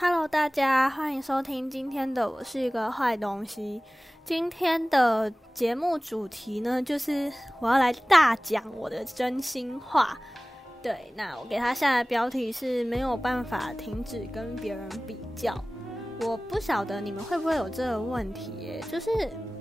Hello，大家欢迎收听今天的我是一个坏东西。今天的节目主题呢，就是我要来大讲我的真心话。对，那我给他下的标题是没有办法停止跟别人比较。我不晓得你们会不会有这个问题耶，就是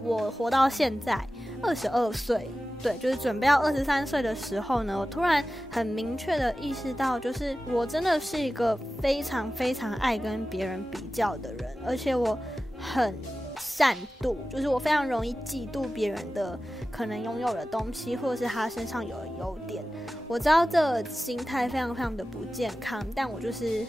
我活到现在二十二岁。对，就是准备要二十三岁的时候呢，我突然很明确的意识到，就是我真的是一个非常非常爱跟别人比较的人，而且我很善妒，就是我非常容易嫉妒别人的可能拥有的东西，或者是他身上有的优点。我知道这心态非常非常的不健康，但我就是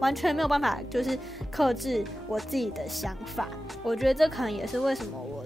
完全没有办法，就是克制我自己的想法。我觉得这可能也是为什么我。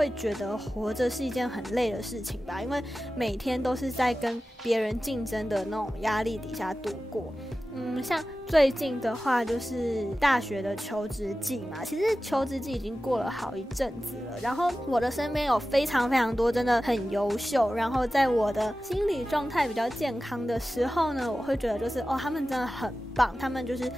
会觉得活着是一件很累的事情吧，因为每天都是在跟别人竞争的那种压力底下度过。嗯，像最近的话，就是大学的求职季嘛。其实求职季已经过了好一阵子了。然后我的身边有非常非常多真的很优秀，然后在我的心理状态比较健康的时候呢，我会觉得就是哦，他们真的很棒，他们就是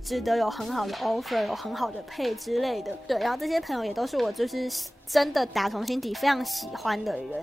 值得有很好的 offer，有很好的配之类的。对，然后这些朋友也都是我就是真的打从心底非常喜欢的人。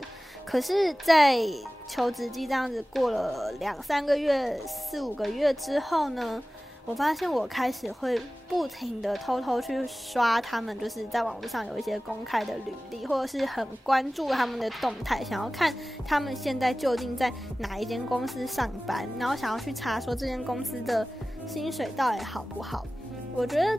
可是，在求职季这样子过了两三个月、四五个月之后呢，我发现我开始会不停的偷偷去刷他们，就是在网络上有一些公开的履历，或者是很关注他们的动态，想要看他们现在究竟在哪一间公司上班，然后想要去查说这间公司的薪水到底好不好。我觉得。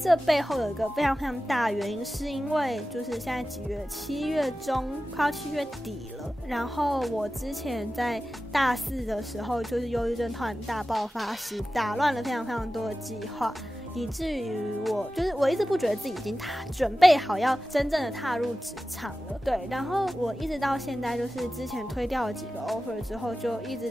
这背后有一个非常非常大的原因，是因为就是现在几月？七月中快要七月底了。然后我之前在大四的时候，就是忧郁症突然大爆发时，打乱了非常非常多的计划。以至于我就是我一直不觉得自己已经踏准备好要真正的踏入职场了，对。然后我一直到现在就是之前推掉了几个 offer 之后，就一直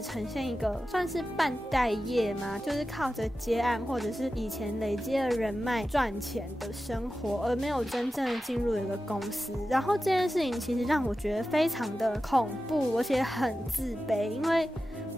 呈现一个算是半待业嘛，就是靠着接案或者是以前累积的人脉赚钱的生活，而没有真正的进入一个公司。然后这件事情其实让我觉得非常的恐怖，而且很自卑，因为。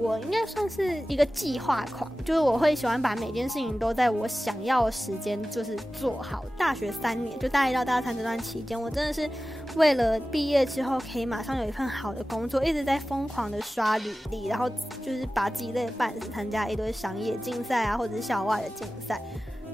我应该算是一个计划狂，就是我会喜欢把每件事情都在我想要的时间就是做好。大学三年，就大一到大三这段期间，我真的是为了毕业之后可以马上有一份好的工作，一直在疯狂的刷履历，然后就是把自己累半死，参加一堆商业竞赛啊，或者是校外的竞赛，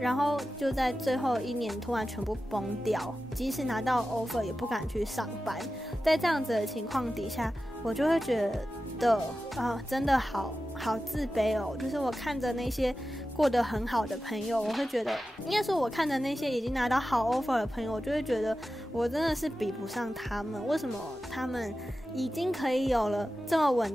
然后就在最后一年突然全部崩掉，即使拿到 offer 也不敢去上班。在这样子的情况底下，我就会觉得。的啊，真的好好自卑哦。就是我看着那些过得很好的朋友，我会觉得，应该说我看着那些已经拿到好 offer 的朋友，我就会觉得我真的是比不上他们。为什么他们已经可以有了这么稳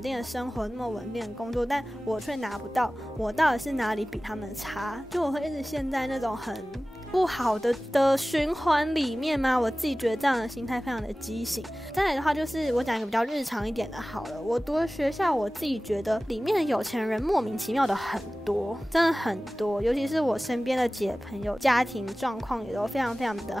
定的生活，那么稳定的工作，但我却拿不到？我到底是哪里比他们差？就我会一直陷在那种很。不好的的循环里面吗？我自己觉得这样的心态非常的畸形。再来的话，就是我讲一个比较日常一点的，好了，我读的学校，我自己觉得里面的有钱人莫名其妙的很多，真的很多，尤其是我身边的姐朋友，家庭状况也都非常非常的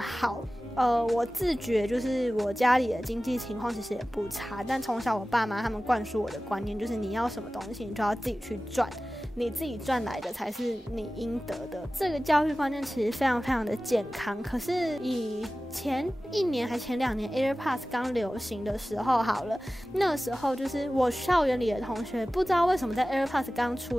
好。呃，我自觉就是我家里的经济情况其实也不差，但从小我爸妈他们灌输我的观念就是你要什么东西，你就要自己去赚。你自己赚来的才是你应得的，这个教育观念其实非常非常的健康。可是以前一年还前两年 AirPods 刚流行的时候，好了，那时候就是我校园里的同学，不知道为什么在 AirPods 刚出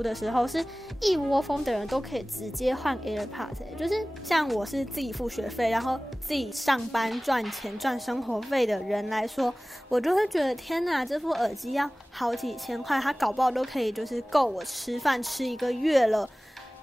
的时候，是一窝蜂的人都可以直接换 AirPods，就是像我是自己付学费，然后自己上班赚钱赚生活费的人来说，我就会觉得天哪，这副耳机要好几千块，它搞不好都可以就是够我吃饭。吃一个月了，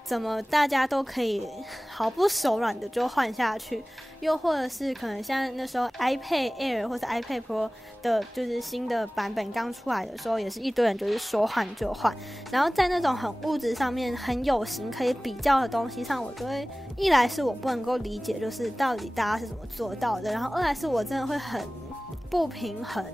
怎么大家都可以毫不手软的就换下去？又或者是可能像那时候 iPad Air 或者 iPad Pro 的，就是新的版本刚出来的时候，也是一堆人就是说换就换。然后在那种很物质上面很有形可以比较的东西上，我就会一来是我不能够理解，就是到底大家是怎么做到的；然后二来是我真的会很。不平衡，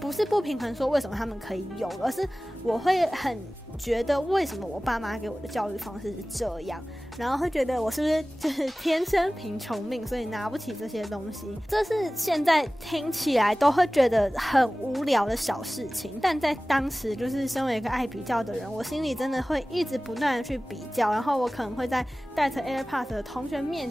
不是不平衡说为什么他们可以有，而是我会很觉得为什么我爸妈给我的教育方式是这样，然后会觉得我是不是就是天生贫穷命，所以拿不起这些东西。这是现在听起来都会觉得很无聊的小事情，但在当时就是身为一个爱比较的人，我心里真的会一直不断的去比较，然后我可能会在戴着 AirPods 的同学面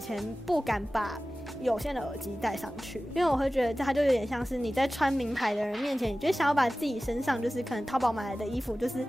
前不敢把。有线的耳机戴上去，因为我会觉得它就有点像是你在穿名牌的人面前，你就想要把自己身上就是可能淘宝买来的衣服，就是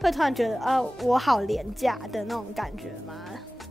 会突然觉得啊我好廉价的那种感觉吗？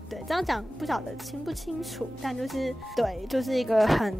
对，这样讲不晓得清不清楚，但就是对，就是一个很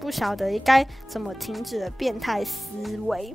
不晓得该怎么停止的变态思维。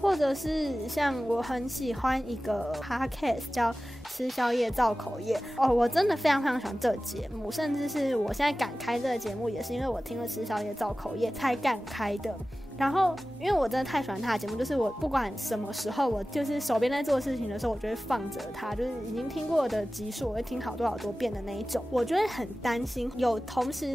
或者是像我很喜欢一个 podcast 叫吃宵夜造口业哦，我真的非常非常喜欢这节目，甚至是我现在敢开这个节目，也是因为我听了吃宵夜造口业才敢开的。然后，因为我真的太喜欢他的节目，就是我不管什么时候，我就是手边在做事情的时候，我就会放着他，就是已经听过的集数，我会听好多好多遍的那一种。我就会很担心，有同时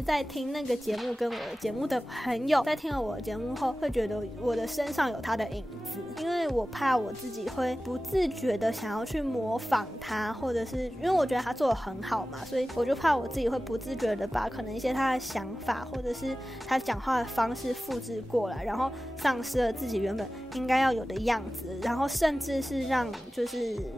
在听那个节目跟我的节目的朋友，在听了我的节目后，会觉得我的身上有他的影子，因为我怕我自己会不自觉的想要去模仿他，或者是因为我觉得他做的很好嘛，所以我就怕我自己会不自觉的把可能一些他的想法，或者是他讲话的方式复制过来，然后。然后丧失了自己原本应该要有的样子，然后甚至是让就是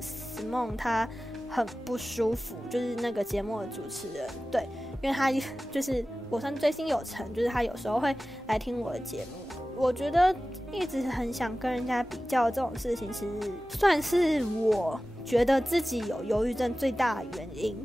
死梦他很不舒服，就是那个节目的主持人，对，因为他就是我算追星有成，就是他有时候会来听我的节目。我觉得一直很想跟人家比较这种事情，其实算是我觉得自己有忧郁症最大的原因，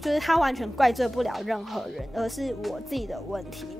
就是他完全怪罪不了任何人，而是我自己的问题。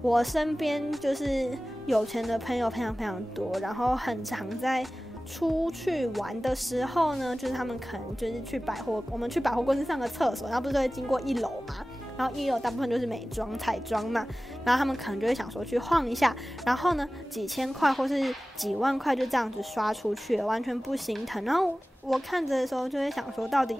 我身边就是有钱的朋友非常非常多，然后很常在出去玩的时候呢，就是他们可能就是去百货，我们去百货公司上个厕所，然后不是会经过一楼嘛，然后一楼大部分就是美妆彩妆嘛，然后他们可能就会想说去晃一下，然后呢几千块或是几万块就这样子刷出去了，完全不心疼。然后我看着的时候就会想说，到底，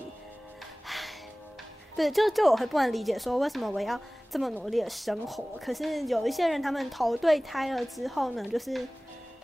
对，就就我会不能理解说为什么我要。这么努力的生活，可是有一些人，他们投对胎了之后呢，就是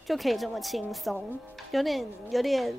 就可以这么轻松，有点有点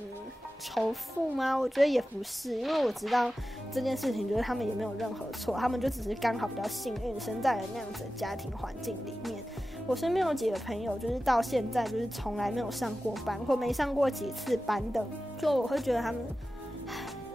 仇富吗？我觉得也不是，因为我知道这件事情，就是他们也没有任何错，他们就只是刚好比较幸运，生在了那样子的家庭环境里面。我身边有几个朋友，就是到现在就是从来没有上过班，或没上过几次班的，就我会觉得他们，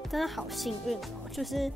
真的好幸运哦，就是。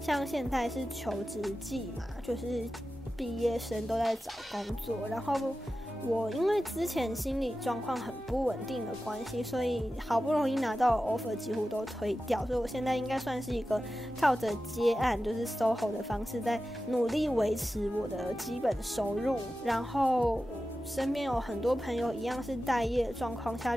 像现在是求职季嘛，就是毕业生都在找工作。然后我因为之前心理状况很不稳定的关系，所以好不容易拿到 offer 几乎都推掉。所以我现在应该算是一个靠着接案，就是 SOHO 的方式，在努力维持我的基本收入。然后身边有很多朋友一样是待业状况下，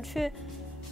却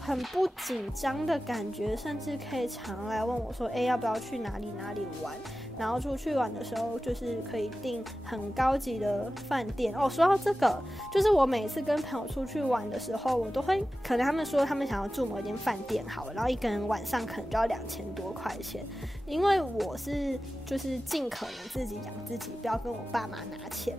很不紧张的感觉，甚至可以常来问我说：“哎，要不要去哪里哪里玩？”然后出去玩的时候，就是可以订很高级的饭店哦。说到这个，就是我每次跟朋友出去玩的时候，我都会可能他们说他们想要住某一间饭店好了，然后一个人晚上可能就要两千多块钱。因为我是就是尽可能自己养自己，不要跟我爸妈拿钱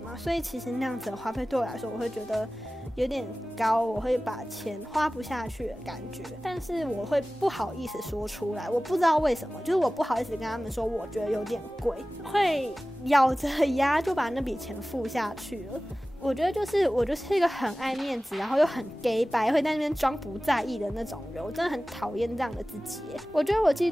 嘛，所以其实那样子的花费对我来说，我会觉得有点高，我会把钱花不下去的感觉。但是我会不好意思说出来，我不知道为什么，就是我不好意思跟他们说，我觉得有点贵，会咬着牙就把那笔钱付下去了。我觉得就是我就是一个很爱面子，然后又很 gay 白，会在那边装不在意的那种人。我真的很讨厌这样的自己。我觉得我嫉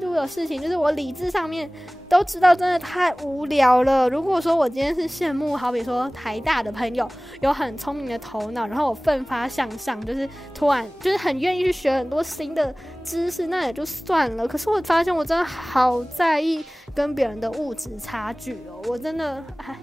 妒的事情就是我理智上面都知道，真的太无聊了。如果说我今天是羡慕，好比说台大的朋友有很聪明的头脑，然后我奋发向上，就是突然就是很愿意去学很多新的知识，那也就算了。可是我发现我真的好在意跟别人的物质差距哦，我真的唉。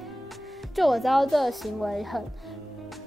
就我知道这个行为很、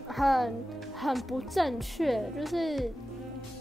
很、很不正确，就是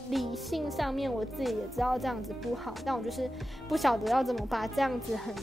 理性上面我自己也知道这样子不好，但我就是不晓得要怎么把这样子很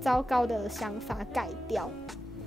糟糕的想法改掉。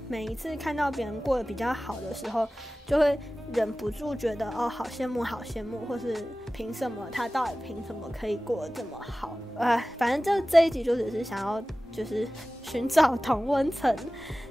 每一次看到别人过得比较好的时候，就会忍不住觉得哦，好羡慕，好羡慕，或是凭什么他到底凭什么可以过得这么好？哎，反正这这一集就只是想要就是寻找同温层，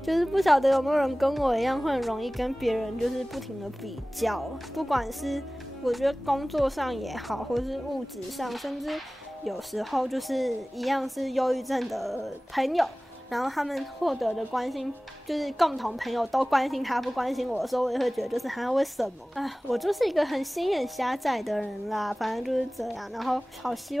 就是不晓得有没有人跟我一样会很容易跟别人就是不停的比较，不管是我觉得工作上也好，或是物质上，甚至有时候就是一样是忧郁症的朋友。然后他们获得的关心，就是共同朋友都关心他，不关心我的时候，我也会觉得就是他为什么？啊，我就是一个很心眼狭窄的人啦，反正就是这样。然后好希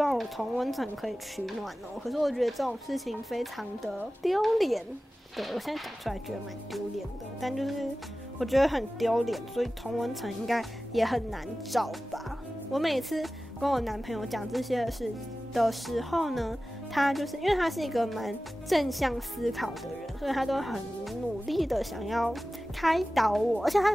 望我同温层可以取暖哦，可是我觉得这种事情非常的丢脸。对我现在讲出来觉得蛮丢脸的，但就是我觉得很丢脸，所以同温层应该也很难找吧。我每次跟我男朋友讲这些事的时候呢。他就是因为他是一个蛮正向思考的人，所以他都很努力的想要开导我，而且他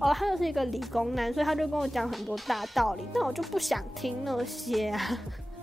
哦，他又是一个理工男，所以他就跟我讲很多大道理，但我就不想听那些啊，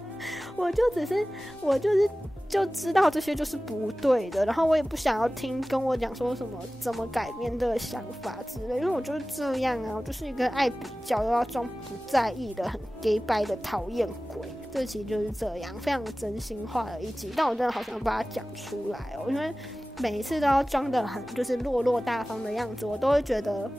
我就只是我就是就知道这些就是不对的，然后我也不想要听跟我讲说什么怎么改变的想法之类，因为我就是这样啊，我就是一个爱比较又要装不在意的很 gay by 的讨厌鬼。这期就是这样，非常真心话的一集，但我真的好想把它讲出来哦，因为每一次都要装的很就是落落大方的样子，我都会觉得，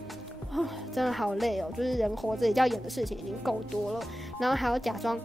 啊，真的好累哦。就是人活着要演的事情已经够多了，然后还要假装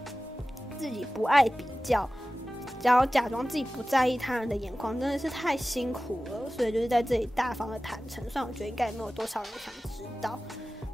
自己不爱比较，只要假装自己不在意他人的眼光，真的是太辛苦了。所以就是在这里大方的坦诚，虽然我觉得应该也没有多少人想知道，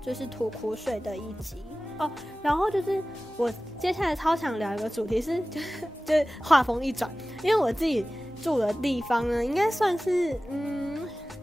就是吐苦水的一集。哦，然后就是我接下来超想聊一个主题是，就是就是画风一转，因为我自己住的地方呢，应该算是嗯，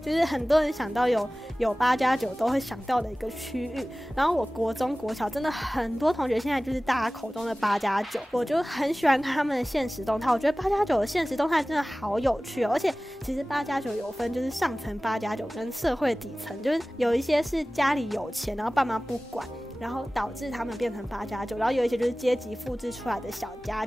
就是很多人想到有有八加九都会想到的一个区域。然后我国中国小真的很多同学现在就是大家口中的八加九，我就很喜欢看他们的现实动态。我觉得八加九的现实动态真的好有趣哦，而且其实八加九有分就是上层八加九跟社会底层，就是有一些是家里有钱，然后爸妈不管。然后导致他们变成八加九，然后有一些就是阶级复制出来的小加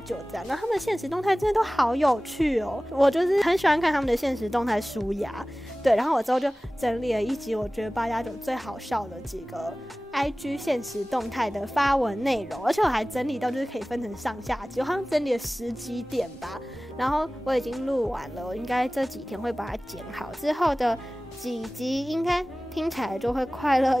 九这样，然后他们的现实动态真的都好有趣哦，我就是很喜欢看他们的现实动态舒压，对，然后我之后就整理了一集我觉得八加九最好笑的几个 IG 现实动态的发文内容，而且我还整理到就是可以分成上下集，我好像整理了十几点吧，然后我已经录完了，我应该这几天会把它剪好，之后的几集应该听起来就会快乐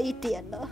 一点了。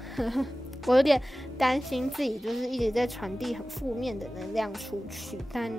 我有点担心自己，就是一直在传递很负面的能量出去，但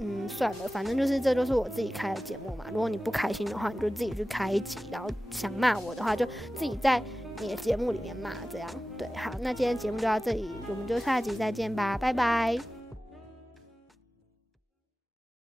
嗯，算了，反正就是这都是我自己开的节目嘛。如果你不开心的话，你就自己去开一集；然后想骂我的话，就自己在你的节目里面骂。这样对，好，那今天节目就到这里，我们就下集再见吧，拜拜。